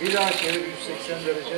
Bir daha çevir 180 derece.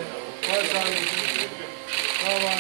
Varsa abicim. Tamam.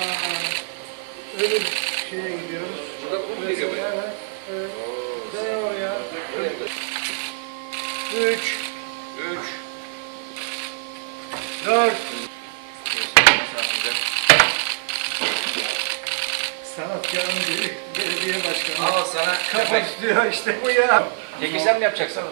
Öbür şeye gidiyoruz. Burada bu mu buraya? Evet. Evet. Daya oraya. Üç. Üç. Dört. Sanatkarın biri, belediye başkanı. Al sana Kafa tutuyor işte bu ya. Keki sen mi yapacaksın?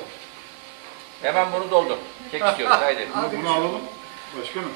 Hemen bunu doldur. Kek istiyoruz haydi. Hadi. Bunu alalım. Başkanım.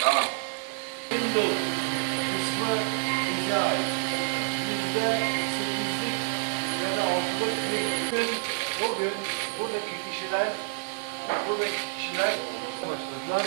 Tamam. Windows kısmı bize ait. Yüzde sekizlik ya da altılık bir bugün buradaki kişiler buradaki kişiler başladılar.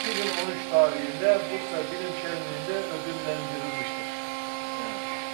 2013 tarihinde Bursa Bilim Şenliği'nde ödüllendirilmiştir.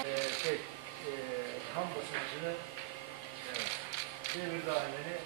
Ee, şey, e, evet, devir daimini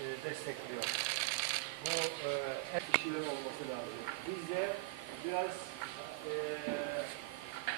e, destekliyor. Bu e, en kişiler olması lazım. Biz de biraz e,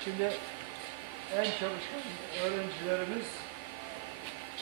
şimdi en çalışkan öğrencilerimiz,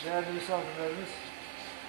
değerli misafirlerimiz,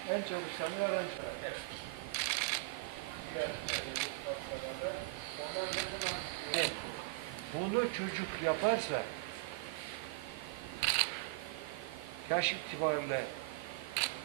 en çalışkan öğrenciler. Evet. Evet. Bunu çocuk yaparsa yaş itibariyle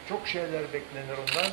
çok şeyler beklenir ondan.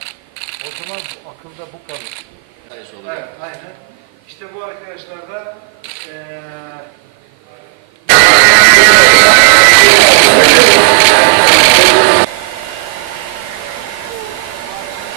O zaman bu akılda bu kalır. Evet, aynen. İşte bu arkadaşlar da eee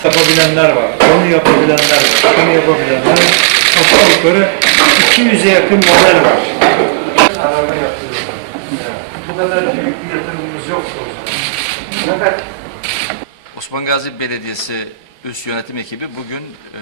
yapabilenler var, onu yapabilenler var, şunu yapabilenler var. Aşağı yukarı 200'e yakın model var. Araba yaptırıyorlar. Bu kadar büyük bir yatırımımız yoktu o zaman. Fakat Osman Gazi Belediyesi üst yönetim ekibi bugün e,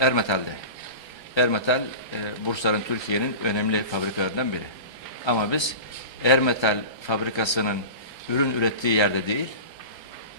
Ermetal'de. Ermetal, e, Bursa'nın Türkiye'nin önemli fabrikalarından biri. Ama biz Ermetal fabrikasının ürün ürettiği yerde değil,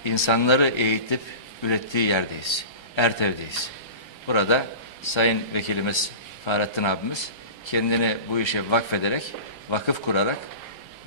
insanları eğitip ürettiği yerdeyiz. Ertev'deyiz. Burada Sayın Vekilimiz Fahrettin abimiz kendini bu işe vakfederek, vakıf kurarak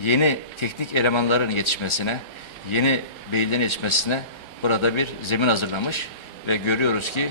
yeni teknik elemanların yetişmesine, yeni beylerin yetişmesine burada bir zemin hazırlamış ve görüyoruz ki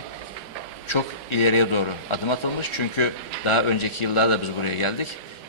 çok ileriye doğru adım atılmış. Çünkü daha önceki yıllarda biz buraya geldik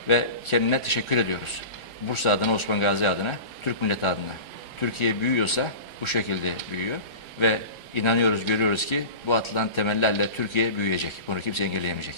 ve kendine teşekkür ediyoruz. Bursa adına, Osman Gazi adına, Türk milleti adına. Türkiye büyüyorsa bu şekilde büyüyor ve inanıyoruz, görüyoruz ki bu atılan temellerle Türkiye büyüyecek. Bunu kimse engelleyemeyecek.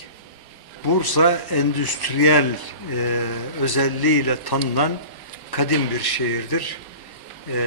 Bursa endüstriyel e, özelliğiyle tanınan kadim bir şehirdir. E,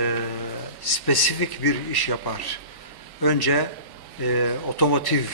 spesifik bir iş yapar. Önce e, otomotiv e,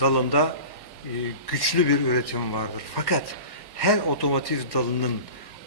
dalında e, güçlü bir üretim vardır. Fakat her otomotiv dalının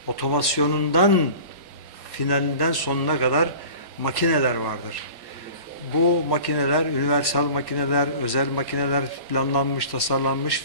otomasyonundan finalinden sonuna kadar makineler vardır. Bu makineler, universal makineler, özel makineler planlanmış, tasarlanmış,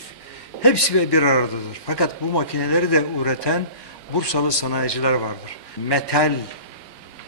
hepsi bir aradadır. Fakat bu makineleri de üreten Bursalı sanayiciler vardır. Metal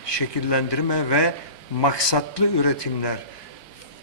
şekillendirme ve maksatlı üretimler,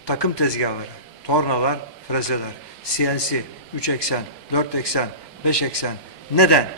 takım tezgahları, tornalar, frezeler, CNC, 3 eksen, 4 eksen, 5 eksen. Neden?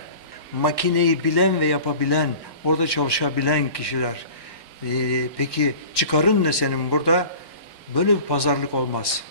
Makineyi bilen ve yapabilen, orada çalışabilen kişiler. Ee, peki çıkarın ne senin burada? Böyle bir pazarlık olmaz.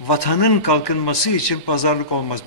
Vatanın kalkınması için pazarlık olmaz.